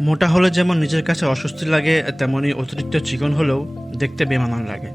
মোটা হলে যেমন নিজের কাছে অস্বস্তি লাগে তেমনই অতিরিক্ত চিকন হলেও দেখতে বেমানান লাগে।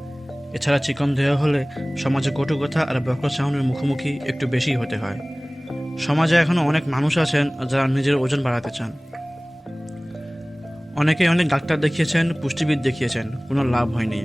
এছাড়া চিকন দেহ হলে সমাজে কটু কথা আর বক্রচাহনের মুখোমুখি একটু বেশি হতে হয়। সমাজে এখনও অনেক মানুষ আছেন যারা নিজের ওজন বাড়াতে চান। অনেকে অনেক ডাক্তার দেখিয়েছেন, পুষ্টিবিদ দেখিয়েছেন, কোনো লাভ হয়নি।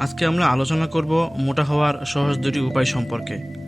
আজকে আমরা আলোচনা করব মোটা হওয়ার সহজ দুটি উপায় সম্পর্কে।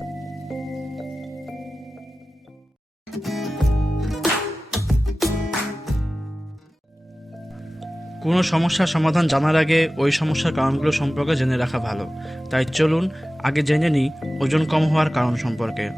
কোনো সমস্যার সমাধান জানার আগে ওই সমস্যার কারণগুলো সম্পর্কে জেনে রাখা ভালো। তাই চলুন আগে জেনে নিই ওজন কম হওয়ার কারণ সম্পর্কে।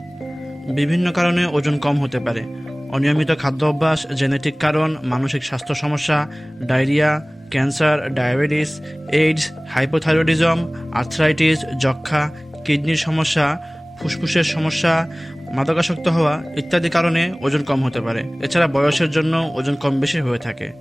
বিভিন্ন কারণে ওজন কম হতে পারে। অনিয়মিত খাদ্য অভ্যাস, জেনেটিক কারণ, মানসিক স্বাস্থ্য সমস্যা, diarrhoea, cancer, diabetes, AIDS, hypothyroidism, arthritis যক্ষা কিডনির সমস্যা, ফুসফুসের সমস্যা, মাদকাসক্ত হওয়া ইত্যাদি কারণে ওজন কম হতে পারে। এছাড়া বয়সের জন্য ওজন কম বেশি হয়ে থাকে।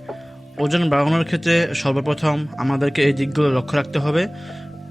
ওজন বাড়ানোর ক্ষেত্রে সর্বপ্রথম আমাদেরকে এই দিকগুলো লক্ষ্য রাখতে হবে।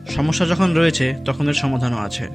সমস্যা যখন রয়েছে, তখন এর সমাধানও আছে।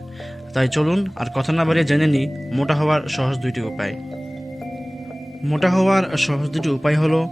তাই চলুন আর কথা না বাড়িয়ে জেনে নিই মোটা হওয়ার সহজ দুইটি উপায়। মোটা হওয়ার সহজ দুটি উপায় হলো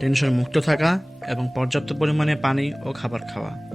টেনশন মুক্ত থাকা এবং পর্যাপ্ত পরিমাণে পানি ও খাবার খাওয়া।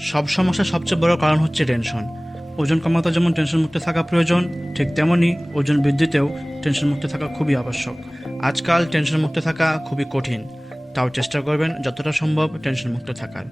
সব সমস্যার সবচেয়ে বড় কারণ হচ্ছে টেনশন। ওজন কমাতে যেমন টেনশন মুক্ত থাকা প্রয়োজন, ঠিক তেমনই ওজন বৃদ্ধিতেও টেনশন মুক্ত থাকা খুবই আবশ্যক। আজকাল টেনশন মুক্ত থাকা খুবই কঠিন। তাও চেষ্টা করবেন যতটা সম্ভব টেনশন মুক্ত থাকার।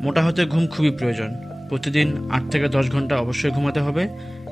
মোটা হতে ঘুম খুবই প্রয়োজন। প্রতিদিন আট থেকে দশ ঘণ্টা অবশ্যই ঘুমাতে হবে।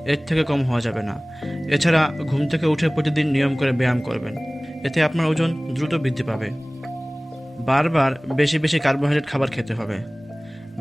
এর থেকে কম হওয়া যাবে না। এছাড়া ঘুম থেকে উঠে প্রতিদিন নিয়ম করে ব্যায়াম করবেন। এতে আপনার ওজন দ্রুত বৃদ্ধি পাবে। বারবার বেশি বেশি কার্বোহাইড্রেট খাবার খেতে হবে।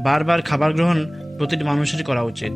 বারবার খাবার গ্রহণ প্রতিটি মানুষেরই করা উচিত।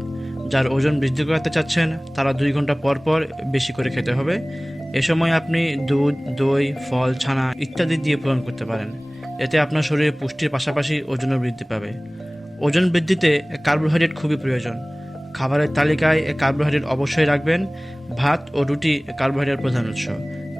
যার ওজন বৃদ্ধি করাতে চাচ্ছেন, তারা দুই ঘণ্টা পর পর বেশি করে খেতে হবে। এ সময় আপনি দুধ, দই, ফল, ছানা ইত্যাদি দিয়ে পূরণ করতে পারেন। এতে আপনার শরীরে পুষ্টির পাশাপাশি ওজনও বৃদ্ধি পাবে। ওজন বৃদ্ধিতে কার্বোহাইড্রেট খুবই প্রয়োজন। খাবারের তালিকায় কার্বোহাইড্রেট অবশ্যই রাখবেন। ভাত ও রুটি কার্বোহাইড্রেট প্রধান উৎস।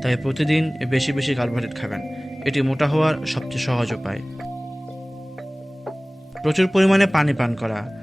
তাই প্রতিদিন বেশি বেশি কার্বোহাইড্রেট খাবেন। এটি মোটা হওয়ার সবচেয়ে সহজ উপায়। প্রচুর পরিমাণে পানি পান করা।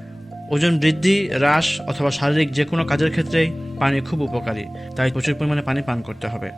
ওজন বৃদ্ধি, হ্রাস অথবা শারীরিক যে কোনো কাজের ক্ষেত্রেই পানি খুব উপকারী, তাই প্রচুর পরিমাণে পানি পান করতে হবে।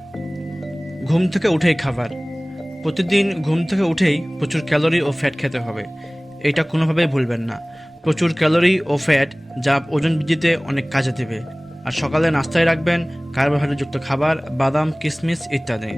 ঘুম থেকে উঠেই খাবার। প্রতিদিন ঘুম থেকে উঠেই প্রচুর ক্যালোরি ও ফ্যাট খেতে হবে। এটা কোনোভাবেই ভুলবেন না। প্রচুর ক্যালোরি ও ফ্যাট যা ওজন বৃদ্ধিতে অনেক কাজে দেবে। আর সকালে নাস্তায় রাখবেন কার্বোহাইড্রেটযুক্ত খাবার, বাদাম কিশমিশ ইত্যাদি।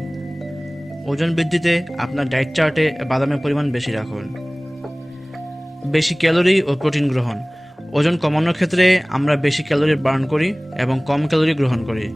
ওজন বৃদ্ধিতে আপনার ডায়েট চার্টে বাদামের পরিমাণ বেশি রাখুন। বেশি ক্যালোরি ও প্রোটিন গ্রহণ। ওজন কমানোর ক্ষেত্রে আমরা বেশি ক্যালোরি বার্ন করি এবং কম ক্যালোরি গ্রহণ করি।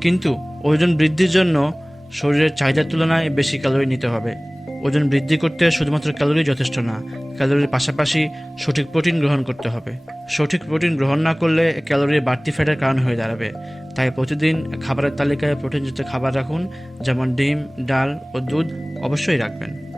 কিন্তু ওজন বৃদ্ধির জন্য শরীরের চাহিদার তুলনায় বেশি ক্যালোরি নিতে হবে। ওজন বৃদ্ধি করতে শুধুমাত্র ক্যালোরি যথেষ্ট না, ক্যালোরির পাশাপাশি সঠিক প্রোটিন গ্রহণ করতে হবে। সঠিক প্রোটিন গ্রহণ না করলে ক্যালোরির বাড়তি ফ্যাটের কারণ হয়ে দাঁড়াবে। তাই প্রতিদিন খাবারের তালিকায় প্রোটিনযুক্ত খাবার রাখুন, যেমন ডিম, ডাল ও দুধ অবশ্যই রাখবেন।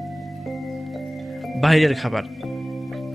বাইরের খাবার।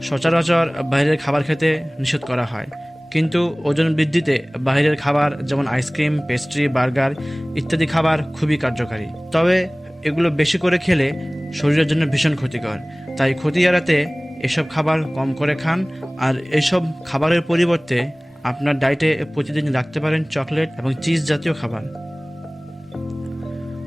সচরাচর বাইরের খাবার খেতে নিষেধ করা হয়। কিন্তু ওজন বৃদ্ধিতে বাইরের খাবার যেমন আইসক্রিম, পেস্ট্রি, বার্গার ইত্যাদি খাবার খুবই কার্যকারী। তবে এগুলো বেশি করে খেলে শরীরের জন্য ভীষণ ক্ষতিকর। তাই ক্ষতি এড়াতে এসব খাবার কম করে খান আর এসব খাবারের পরিবর্তে আপনার ডায়েটে প্রতিদিন রাখতে পারেন চকলেট এবং চিজ জাতীয় খাবার।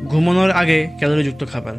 ঘুমানোর আগে ক্যালোরিযুক্ত খাবার।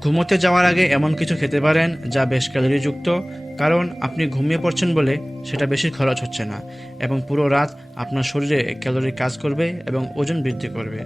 ঘুমোতে যাওয়ার আগে এমন কিছু খেতে পারেন যা বেশ ক্যালোরিযুক্ত কারণ আপনি ঘুমিয়ে পড়ছেন বলে সেটা বেশি খরচ হচ্ছে না, এবং পুরো রাত আপনার শরীরে ক্যালোরি কাজ করবে এবং ওজন বৃদ্ধি করবে।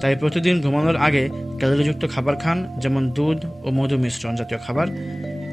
তাই প্রতিদিন ঘুমানোর আগে ক্যালোরিযুক্ত খাবার খান, যেমন দুধ ও মধু মিশ্রণ জাতীয় খাবার।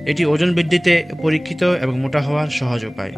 এটি ওজন বৃদ্ধিতে পরীক্ষিত এবং মোটা হওয়ার সহজ উপায়।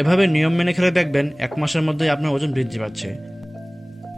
এভাবে নিয়ম মেনে খেলে দেখবেন এক মাসের মধ্যেই আপনার ওজন বৃদ্ধি পাচ্ছে।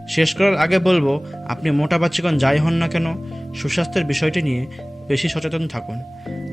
শেষ করার আগে বলব, আপনি মোটা বা যাই হন না কেন, সুস্বাস্থ্যের বিষয়টি নিয়ে বেশি সচেতন থাকুন।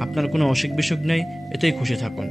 আপনার কোনো অসুখ বিসুখ নেই, এতেই খুশি থাকুন।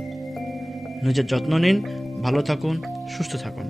নিজের যত্ন নিন, ভালো থাকুন, সুস্থ থাকুন।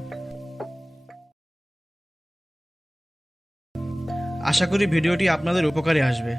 আশা করি ভিডিওটি আপনাদের উপকারে আসবে।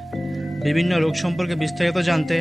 বিভিন্ন রোগ সম্পর্কে বিস্তারিত জানতে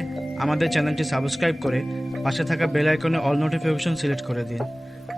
আমাদের চ্যানেলটি সাবস্ক্রাইব করে পাশে থাকা বেল আইকনে অল নোটিফিকেশন সিলেক্ট করে দিন,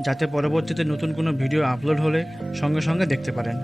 যাতে পরবর্তীতে নতুন কোনো ভিডিও আপলোড হলে সঙ্গে সঙ্গে দেখতে পারেন।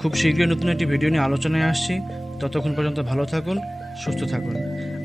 খুব শীঘ্রই নতুন একটি ভিডিও নিয়ে আলোচনায় আসছি। ততক্ষণ পর্যন্ত ভালো থাকুন সুস্থ থাকুন।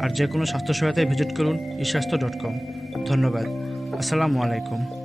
আর যে কোনো স্বাস্থ্য সহায়তায় ভিজিট করুন ইস্বাস্থ্য ডট কম। ধন্যবাদ। আসসালামু আলাইকুম।